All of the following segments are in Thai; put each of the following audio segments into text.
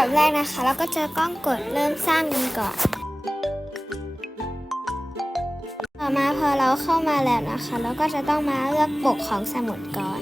ดับแรกนะคะ เราก็จะกล้องกดเริ่มสร้างกันก่อน ต่อมาพอเราเข้ามาแล้วนะคะเราก็จะต้องมาเลือกปกของสมุดก่อน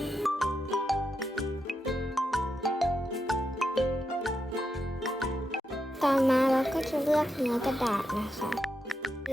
ต่อมาเราก็จะเลือกเนื้อกระดาษนะคะ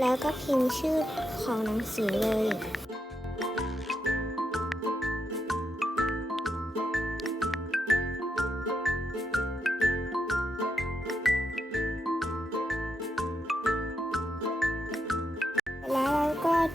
แล้วก็พิมพ์ชื่อของหนังสือเลย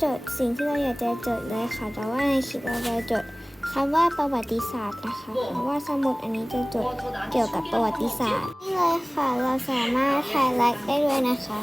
จดสิ่งที่เราอยากจะจดเลยค่ะ แต่ว่าในคลิปเราจะจดคำว่าประวัติศาสตร์นะคะ เพราะว่าสมุดอันนี้จะจดเกี่ยวกับประวัติศาสตร์นี่เลยค่ะ เราสามารถไฮไลท์ได้ด้วยนะคะ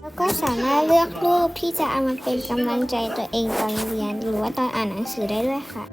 แล้วก็สามารถเลือกรูปที่จะเอามาเป็นกำลังใจตัวเองตอนเรียน หรือว่าตอนอ่านหนังสือได้ด้วยค่ะ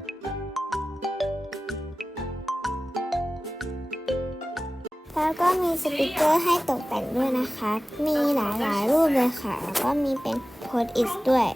แล้วก็มีสติกเกอร์ให้ตกแต่งด้วยนะคะ มีหลายๆรูปเลยค่ะ แล้วก็มีเป็นโพสต์อิสด้วย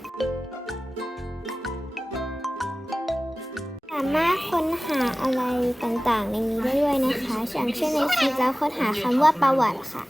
สามารถค้นหาอะไรต่างๆ ในนี้ได้ด้วยนะคะอย่างเช่นในคลิปแล้วค้นหาคำว่าประวัติค่ะ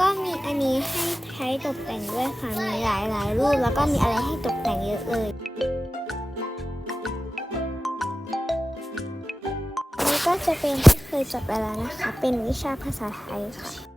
ก็มีอันนี้ให้ใช้ตกแต่งด้วยค่ะ มีหลายๆรูป แล้วก็มีอะไรให้ตกแต่งเยอะเลย ก็จะเป็นที่เคยจบไปแล้วนะคะ เป็นวิชาภาษาไทยค่ะ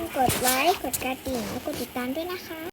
มกดไลค์ กดกระดิ่ง และกดติดตามด้วยนะคะ